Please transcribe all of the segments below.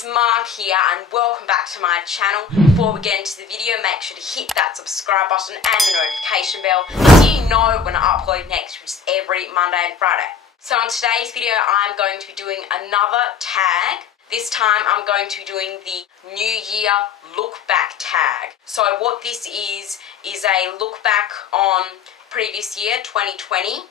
it's Mark here and welcome back to my channel. Before we get into the video, make sure to hit that subscribe button and the notification bell so you know when I upload next, which is every Monday and Friday. So in today's video, I'm going to be doing another tag. This time I'm going to be doing the New Year Look Back tag. So what this is, is a look back on previous year, 2020,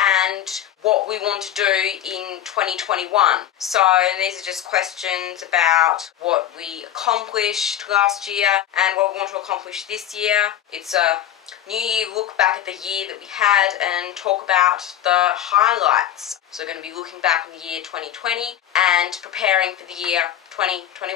and what we want to do in 2021. So these are just questions about what we accomplished last year and what we want to accomplish this year. It's a new year look back at the year that we had and talk about the highlights. So we're going to be looking back on the year 2020 and preparing for the year 2021.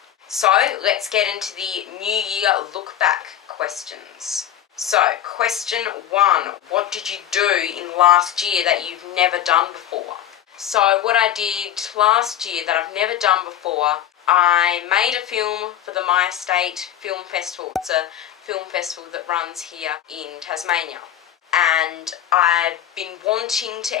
So let's get into the new year look back questions. So, question one What did you do in last year that you've never done before? So, what I did last year that I've never done before, I made a film for the My State Film Festival. It's a film festival that runs here in Tasmania. And I've been wanting to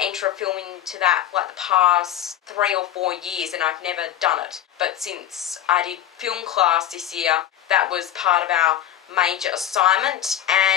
enter a film into that for like the past three or four years, and I've never done it. But since I did film class this year, that was part of our major assignment and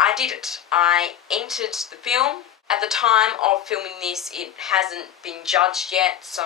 I did it. I entered the film. At the time of filming this, it hasn't been judged yet, so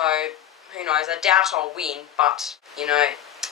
who knows? I doubt I'll win, but you know,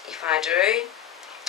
if I do,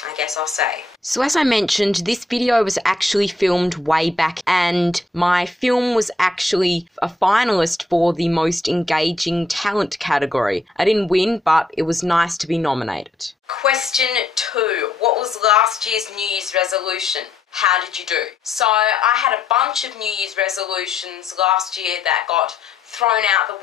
I guess I'll say. So, as I mentioned, this video was actually filmed way back, and my film was actually a finalist for the most engaging talent category. I didn't win, but it was nice to be nominated. Question two What was last year's New Year's resolution? How did you do? So, I had a bunch of New Year's resolutions last year that got thrown out the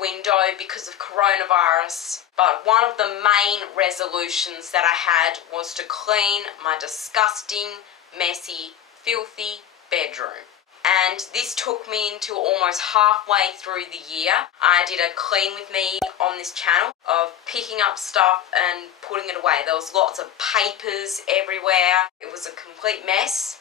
window because of coronavirus. But one of the main resolutions that I had was to clean my disgusting, messy, filthy bedroom. And this took me into almost halfway through the year. I did a clean with me on this channel of picking up stuff and putting it away. There was lots of papers everywhere. It was a complete mess.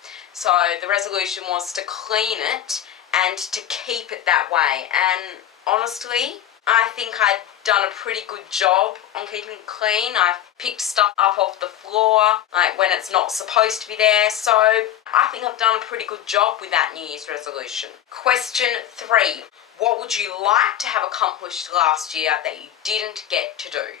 So the resolution was to clean it and to keep it that way. And honestly, I think I've done a pretty good job on keeping it clean. I've picked stuff up off the floor, like when it's not supposed to be there. So I think I've done a pretty good job with that New Year's resolution. Question three. What would you like to have accomplished last year that you didn't get to do?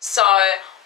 So,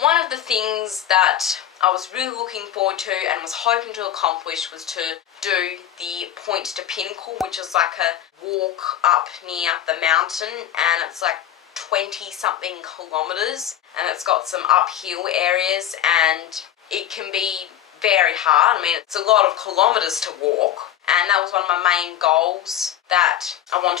one of the things that I was really looking forward to and was hoping to accomplish was to do the Point to Pinnacle, which is like a walk up near the mountain, and it's like 20 something kilometers, and it's got some uphill areas, and it can be very hard. I mean, it's a lot of kilometers to walk, and that was one of my main goals that I want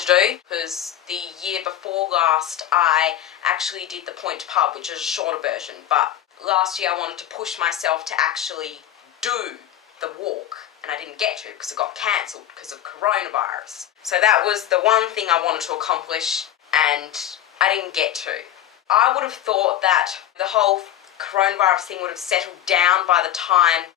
to do because the year before last I actually did the Point to Pub, which is a shorter version, but last year I wanted to push myself to actually do the walk and I didn't get to because it got cancelled because of coronavirus. So that was the one thing I wanted to accomplish and I didn't get to. I would have thought that the whole coronavirus thing would have settled down by the time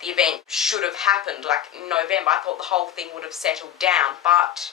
the event should have happened, like in November. I thought the whole thing would have settled down, but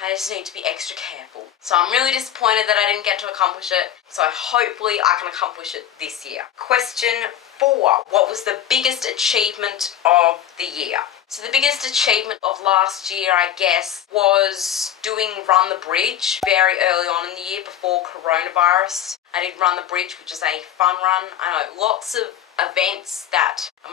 I just need to be extra careful. So I'm really disappointed that I didn't get to accomplish it. So hopefully I can accomplish it this year. Question four. What was the biggest achievement of the year? So the biggest achievement of last year, I guess, was doing Run the Bridge very early on in the year before coronavirus. I did Run the Bridge, which is a fun run. I know lots of events that are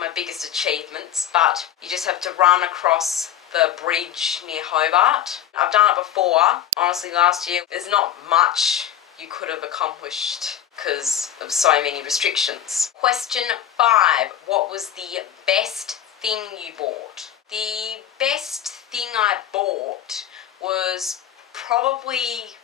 my biggest achievements, but you just have to run across the bridge near Hobart. I've done it before. Honestly, last year, there's not much you could have accomplished because of so many restrictions. Question five What was the best thing you bought? The best thing I bought was probably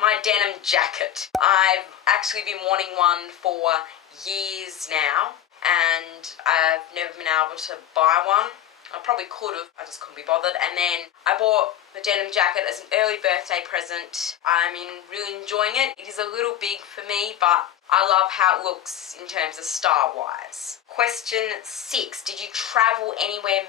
my denim jacket. I've actually been wanting one for years now and I've never been able to buy one. I probably could have, I just couldn't be bothered. And then I bought the denim jacket as an early birthday present. I'm really enjoying it. It is a little big for me, but I love how it looks in terms of style wise. Question six Did you travel anywhere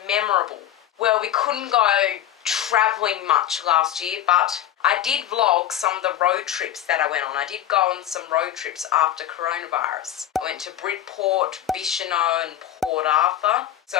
memorable? Well, we couldn't go traveling much last year, but I did vlog some of the road trips that I went on. I did go on some road trips after coronavirus. I went to Bridport, Bicheno, and Port Arthur. So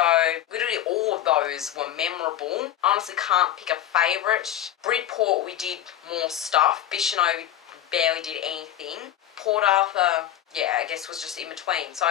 literally all of those were memorable. Honestly can't pick a favourite. Bridport we did more stuff. Bicheno we barely did anything. Port Arthur, yeah, I guess was just in between. So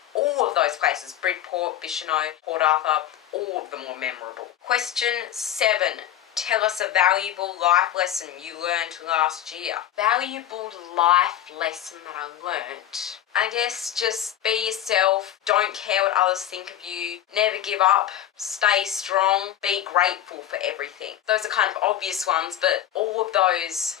all of those places, Bridport, Bicheno, Port Arthur, all of them were memorable. Question seven. Tell us a valuable life lesson you learned last year. Valuable life lesson that I learnt. I guess just be yourself, don't care what others think of you, never give up, stay strong, be grateful for everything. Those are kind of obvious ones, but all of those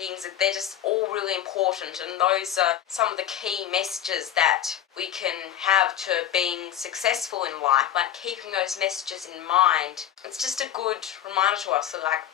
things that they're just all really important and those are some of the key messages that we can have to being successful in life like keeping those messages in mind it's just a good reminder to us that like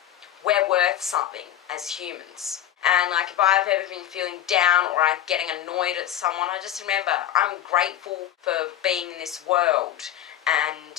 we're worth something as humans and like if I've ever been feeling down or I'm getting annoyed at someone, I just remember I'm grateful for being in this world and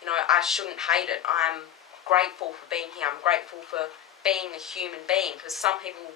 you know, I shouldn't hate it. I'm grateful for being here. I'm grateful for being a human being because some people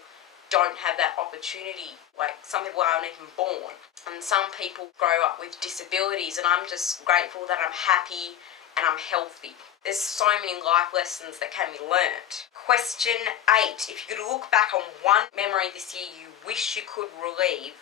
don't have that opportunity. Like some people aren't even born, and some people grow up with disabilities. And I'm just grateful that I'm happy and I'm healthy. There's so many life lessons that can be learnt. Question eight: If you could look back on one memory this year you wish you could relive,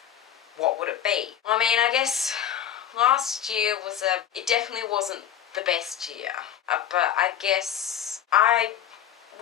what would it be? I mean, I guess last year was a. It definitely wasn't the best year, uh, but I guess I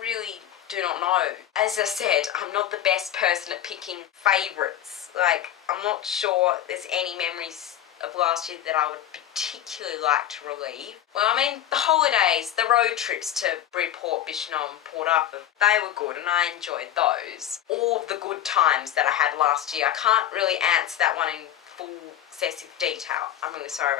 really do not know. As I said, I'm not the best person at picking favourites. Like, I'm not sure there's any memories of last year that I would particularly like to relive. Well, I mean, the holidays, the road trips to Bridport, Bicheno, and Port Arthur, they were good and I enjoyed those. All the good times that I had last year, I can't really answer that one in full excessive detail. I'm really sorry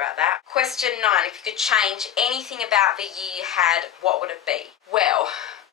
about that. Question nine, if you could change anything about the year you had, what would it be? Well,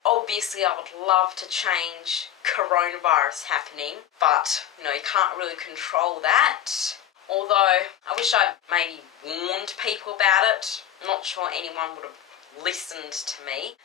obviously I would love to change coronavirus happening, but you know, you can't really control that. Although I wish I'd maybe warned people about it. I'm not sure anyone would have listened to me.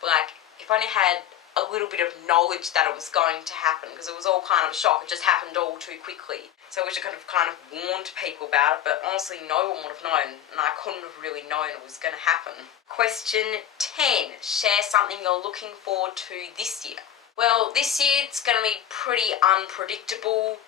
But like, if I only had a little bit of knowledge that it was going to happen, because it was all kind of a shock, it just happened all too quickly. So I wish I could have kind of warned people about it, but honestly, no one would have known, and I couldn't have really known it was going to happen. Question 10 Share something you're looking forward to this year. Well, this year it's going to be pretty unpredictable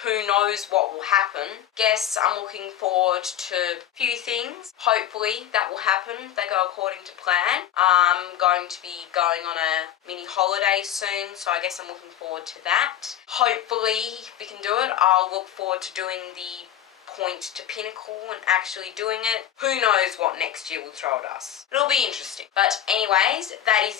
who knows what will happen. Guess I'm looking forward to a few things. Hopefully that will happen. They go according to plan. I'm going to be going on a mini holiday soon, so I guess I'm looking forward to that. Hopefully we can do it. I'll look forward to doing the point to pinnacle and actually doing it. Who knows what next year will throw at us. It'll be interesting. But anyways, that is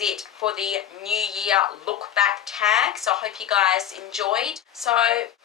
it for the New Year look back tag. So I hope you guys enjoyed. So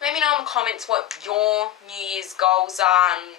let me know in the comments what your New Year's goals are and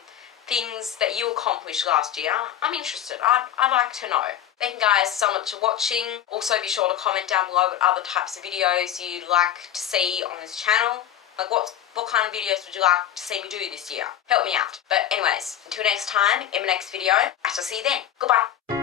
things that you accomplished last year. I'm interested. I'd, I'd like to know. Thank you guys so much for watching. Also be sure to comment down below what other types of videos you'd like to see on this channel. Like what what kind of videos would you like to see me do this year? Help me out. But anyways, until next time, in my next video, I shall see you then. Goodbye.